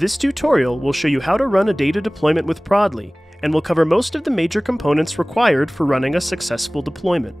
This tutorial will show you how to run a data deployment with Prodly, and will cover most of the major components required for running a successful deployment.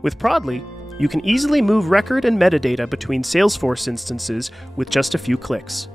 With Prodly, you can easily move record and metadata between Salesforce instances with just a few clicks.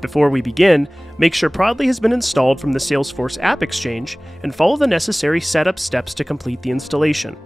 Before we begin, make sure Prodly has been installed from the Salesforce App Exchange and follow the necessary setup steps to complete the installation.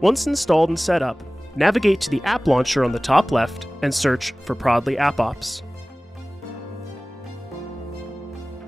Once installed and set up, navigate to the App Launcher on the top left and search for Prodly AppOps.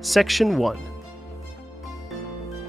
Section 1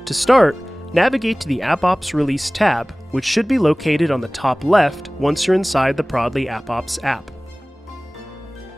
To start, navigate to the AppOps Release tab, which should be located on the top left once you're inside the Prodly AppOps app.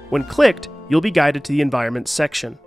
When clicked, you'll be guided to the Environment section.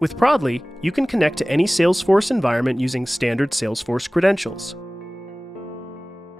With Prodly, you can connect to any Salesforce environment using standard Salesforce credentials.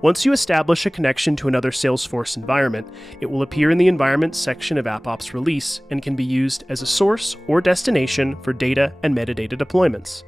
Once you establish a connection to another Salesforce environment, it will appear in the Environment section of AppOps Release and can be used as a source or destination for data and metadata deployments.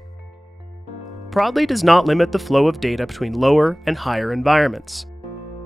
Prodly does not limit the flow of data between lower and higher environments.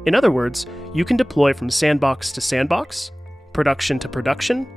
In other words, you can deploy from sandbox to sandbox, production to production,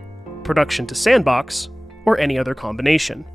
production to sandbox, or any other combination.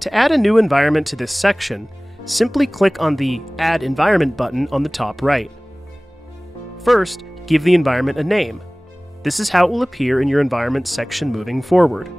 To add a new environment to this section, simply click on the Add Environment button on the top right. First, give the environment a name. This is how it will appear in your Environment section moving forward.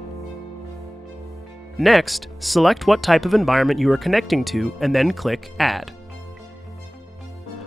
Next, select what type of environment you are connecting to and then click Add.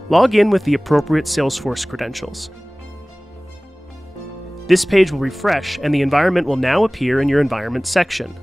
Log in with the appropriate Salesforce credentials. This page will refresh and the environment will now appear in your Environment section.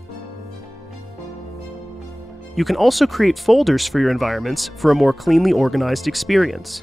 You can also create folders for your environments for a more cleanly organized experience.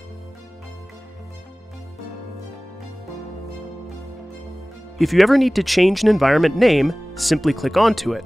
If you ever need to change an environment name, simply click onto it.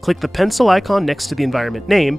Click the pencil icon next to the environment name,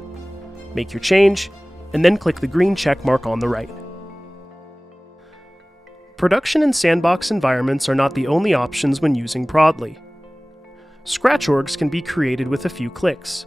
make your change, and then click the green check mark on the right. Production and sandbox environments are not the only options when using Prodly. Scratch orgs can be created with a few clicks.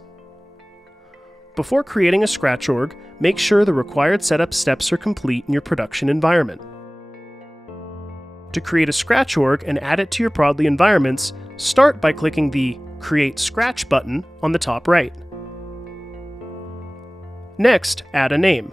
Before creating a Scratch org, make sure the required setup steps are complete in your production environment. To create a Scratch org and add it to your Prodly environments, start by clicking the Create Scratch button on the top right. Next, add a name.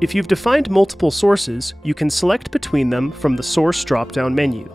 If you've defined multiple sources, you can select between them from the Source drop-down menu.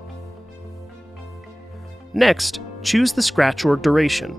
Next, choose the Scratch org duration.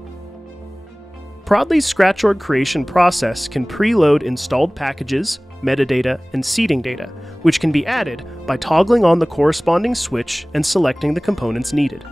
Prodly's Scratch org creation process can preload installed packages, metadata, and seeding data, which can be added by toggling on the corresponding switch and selecting the components needed.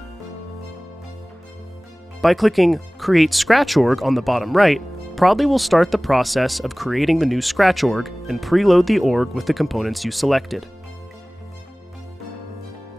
By clicking Create Scratch Org on the bottom right, Prodly will start the process of creating the new Scratch org and preload the org with the components you selected.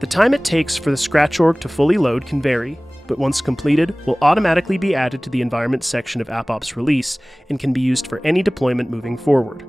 The time it takes for the Scratch org to fully load can vary, but once completed, will automatically be added to the Environment section of AppOps Release and can be used for any deployment moving forward.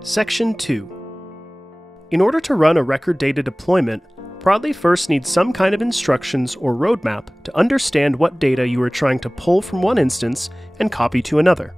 Section 2 In order to run a record data deployment, Prodly first needs some kind of instructions or roadmap to understand what data you are trying to pull from one instance and copy to another.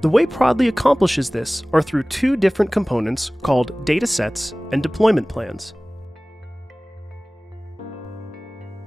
The way Prodly accomplishes this are through two different components called datasets and deployment plans.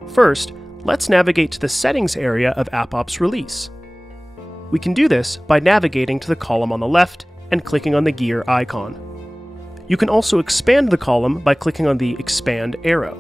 First, let's navigate to the Settings area of AppOps Release. We can do this by navigating to the column on the left and clicking on the gear icon. You can also expand the column by clicking on the Expand arrow.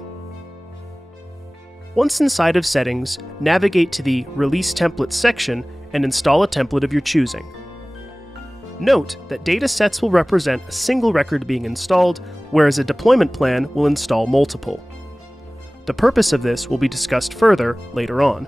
Once inside of Settings, navigate to the Release Templates section and install a template of your choosing. Note that data sets will represent a single record being installed, whereas a deployment plan will install multiple. The purpose of this will be discussed further later on.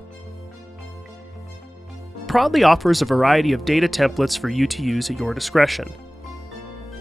Prodly offers a variety of data templates for you to use at your discretion.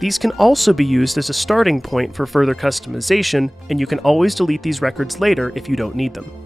These can also be used as a starting point for further customization, and you can always delete these records later if you don't need them.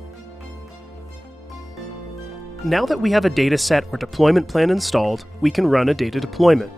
Now that we have a data set or deployment plan installed, we can run a data deployment.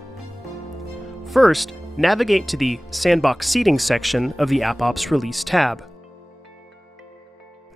First, navigate to the Sandbox Seeding section of the AppOps Release tab.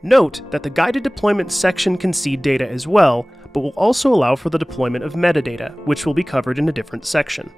Note that the guided deployment section can seed data as well, but will also allow for the deployment of metadata, which will be covered in a different section.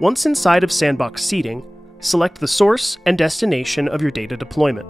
Once inside of Sandbox Seeding, select the source and destination of your data deployment.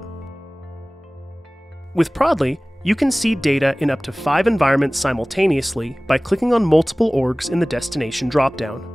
With Prodly, you can see data in up to five environments simultaneously by clicking on multiple orgs in the destination dropdown.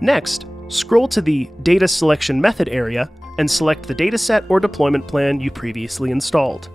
Next, scroll to the Data Selection Method area and select the dataset or deployment plan you previously installed.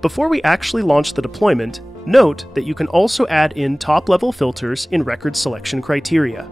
Before we actually launch the deployment, note that you can also add in top-level filters in record selection criteria.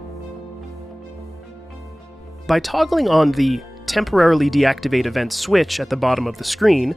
By toggling on the Temporarily Deactivate Event switch at the bottom of the screen,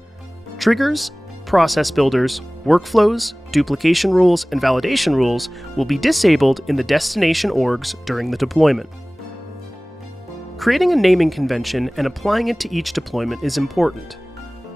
triggers, process builders, workflows, duplication rules, and validation rules will be disabled in the destination orgs during the deployment. Creating a naming convention and applying it to each deployment is important.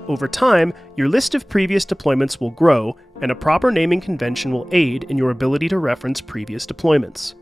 Over time, your list of previous deployments will grow, and a proper naming convention will aid in your ability to reference previous deployments.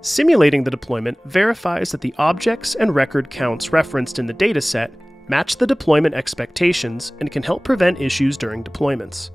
Simulating the deployment verifies that the objects and record counts referenced in the dataset match the deployment expectations and can help prevent issues during deployments.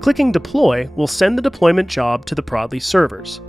Clicking Deploy will send the deployment job to the Prodly servers.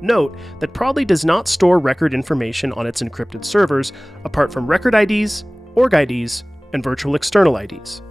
Note that Prodly does not store record information on its encrypted servers apart from record IDs, org IDs, and virtual external IDs.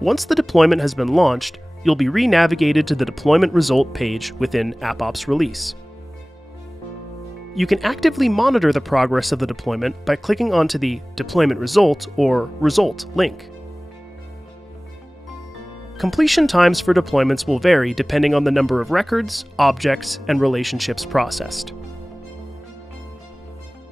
Once the deployment has been launched, you'll be re-navigated to the deployment result page within AppOps Release. You can actively monitor the progress of the deployment by clicking onto the Deployment Result or Result link. Completion times for deployments will vary depending on the number of records, objects, and relationships processed.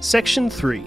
Section 3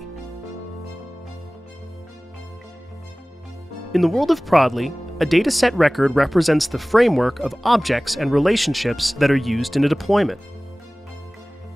In the world of Prodly, a dataset record represents the framework of objects and relationships that are used in a deployment.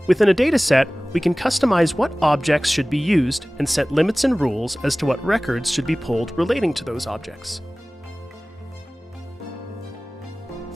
Within a dataset, we can customize what objects should be used and set limits and rules as to what records should be pulled relating to those objects.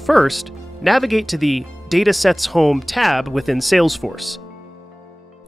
First, navigate to the Datasets Home tab within Salesforce.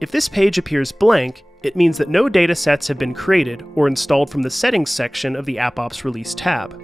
If this page appears blank, it means that no datasets have been created or installed from the Settings section of the AppOps Release tab.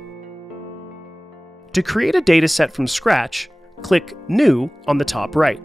To create a dataset from scratch, click New on the top right.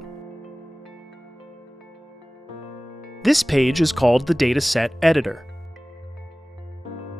This page is called the Dataset Editor.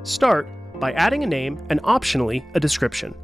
Start by adding a name and optionally a description.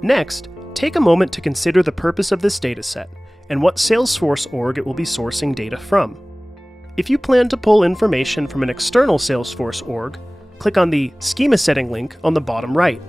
Next, take a moment to consider the purpose of this dataset and what Salesforce org it will be sourcing data from. If you plan to pull information from an external Salesforce org, click on the Schema Setting link on the bottom right.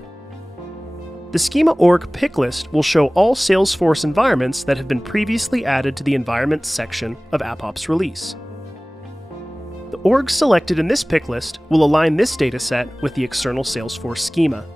The Schema org pick list will show all Salesforce environments that have been previously added to the Environments section of AppOps Release. The orgs selected in this pick list will align this dataset with the external Salesforce schema.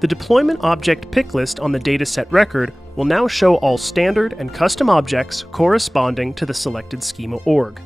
The deployment object pick list on the dataset record will now show all standard and custom objects corresponding to the selected schema org.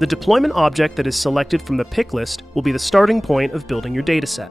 The deployment object that is selected from the pick list will be the starting point of building your dataset.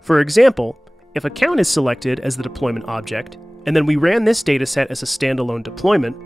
For example, if account is selected as the deployment object, and then we ran this dataset as a standalone deployment,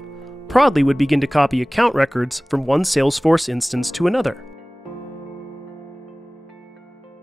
Prodly would begin to copy account records from one Salesforce instance to another.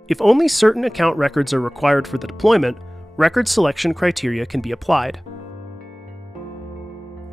If only certain account records are required for the deployment, record selection criteria can be applied.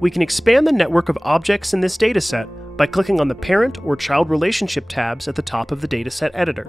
We can expand the network of objects in this dataset by clicking on the Parent or Child Relationship tabs at the top of the dataset editor.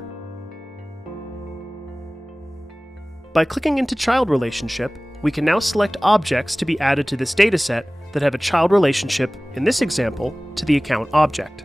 By clicking into Child Relationship, we can now select objects to be added to this dataset that have a child relationship, in this example, to the account object.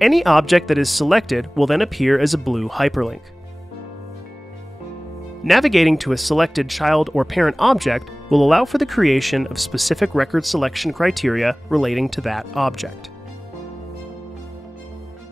Any object that is selected will then appear as a blue hyperlink. Navigating to a selected child or parent object will allow for the creation of specific record selection criteria relating to that object.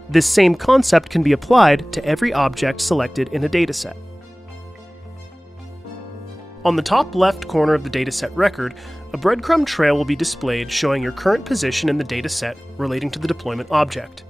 This same concept can be applied to every object selected in a dataset. On the top left corner of the dataset record, a breadcrumb trail will be displayed showing your current position in the dataset relating to the deployment object.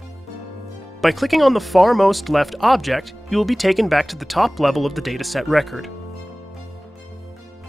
By clicking on the farmost left object, you will be taken back to the top level of the dataset record.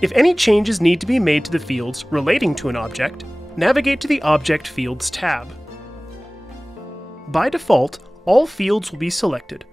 If any changes need to be made to the fields relating to an object, navigate to the Object Fields tab. By default, all fields will be selected,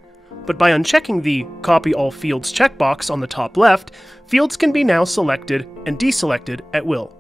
but by unchecking the Copy All Fields checkbox on the top left, fields can be now selected and deselected at will.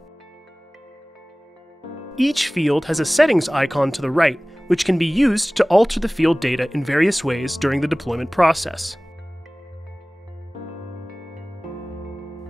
Each field has a settings icon to the right, which can be used to alter the field data in various ways during the deployment process.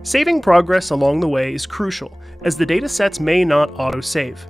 Saving progress along the way is crucial, as the datasets may not auto-save.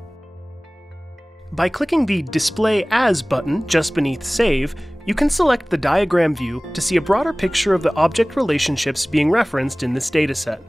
By clicking the Display As button just beneath Save, you can select the diagram view to see a broader picture of the object relationships being referenced in this dataset.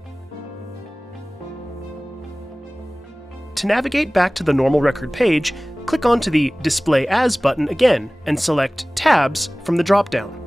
To navigate back to the normal record page, click onto the Display As button again and select Tabs from the dropdown.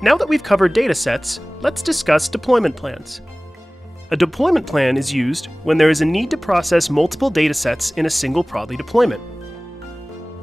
Now that we've covered datasets, let's discuss deployment plans. A deployment plan is used when there is a need to process multiple datasets in a single Prodly deployment.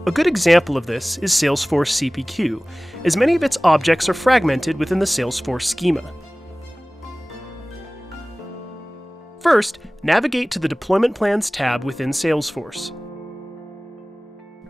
A good example of this is Salesforce CPQ, as many of its objects are fragmented within the Salesforce schema. First, navigate to the Deployment Plans tab within Salesforce.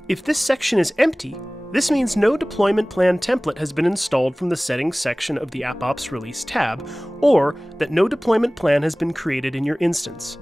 If this section is empty, this means no deployment plan template has been installed from the Settings section of the AppOps Release tab, or that no deployment plan has been created in your instance.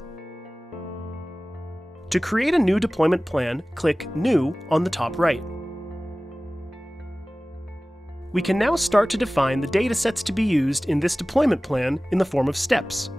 To create a new deployment plan, click New on the top right. We can now start to define the datasets to be used in this deployment plan in the form of steps.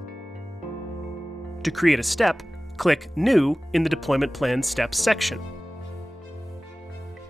To create a step, click New in the Deployment Plan Steps section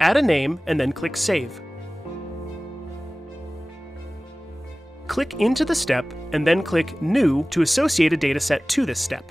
add a name, and then click Save. Click into the step, and then click New to associate a dataset to this step.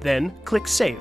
Then click Save.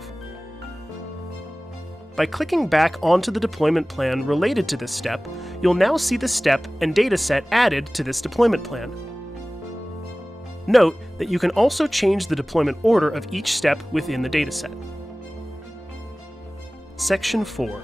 By clicking back onto the deployment plan related to this step, you'll now see the step and dataset added to this deployment plan. Note that you can also change the deployment order of each step within the dataset. Section 4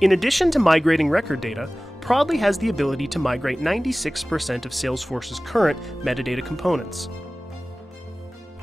In addition to migrating record data, Prodly has the ability to migrate 96% of Salesforce's current metadata components.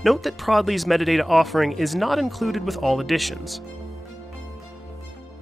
Note that Prodly's metadata offering is not included with all additions.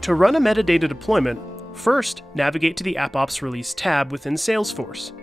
To run a metadata deployment, first navigate to the AppOps Release tab within Salesforce.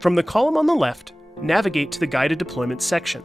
From the column on the left, navigate to the Guided Deployment section.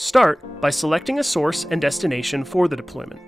Start by selecting a source and destination for the deployment.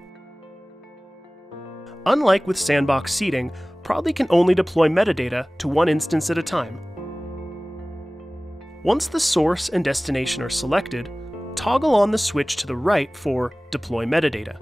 Unlike with sandbox seeding, Prodly can only deploy metadata to one instance at a time. Once the source and destination are selected, toggle on the switch to the right for Deploy Metadata.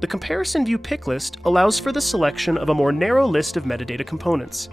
The Comparison View pick list allows for the selection of a more narrow list of metadata components.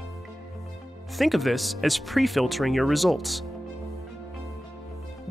Think of this as pre-filtering your results.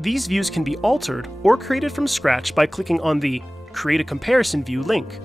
These views can be altered or created from scratch by clicking on the Create a Comparison View link.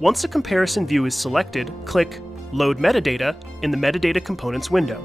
Once a comparison view is selected, click Load Metadata in the Metadata Components window.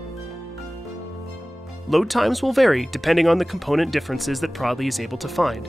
Load times will vary depending on the component differences that Prodly is able to find.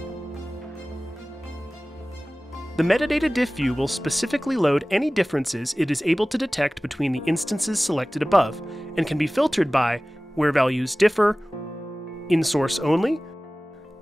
The metadata diff view will specifically load any differences it is able to detect between the instances selected above, and can be filtered by where values differ, in source only,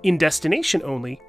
in destination only,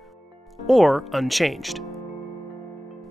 or unchanged.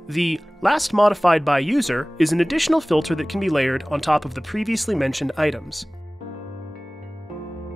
The last modified by user is an additional filter that can be layered on top of the previously mentioned items.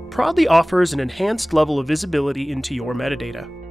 Prodly offers an enhanced level of visibility into your metadata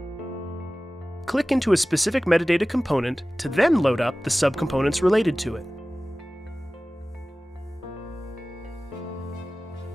click into a specific metadata component to then load up the subcomponents related to it.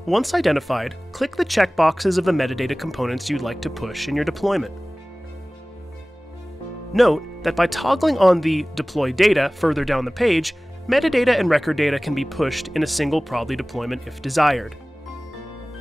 Once identified, click the checkboxes of the metadata components you'd like to push in your deployment. Note that by toggling on the Deploy Data further down the page, metadata and record data can be pushed in a single Prodly deployment if desired.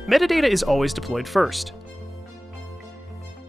Metadata is always deployed first.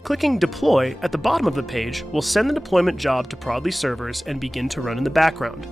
Clicking Deploy at the bottom of the page will send the deployment job to Prodly servers and begin to run in the background.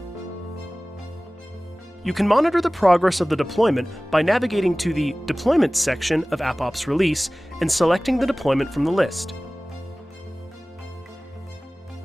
You can monitor the progress of the deployment by navigating to the Deployment section of AppOps Release and selecting the deployment from the list.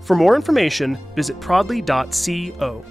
For more information, visit prodly.co.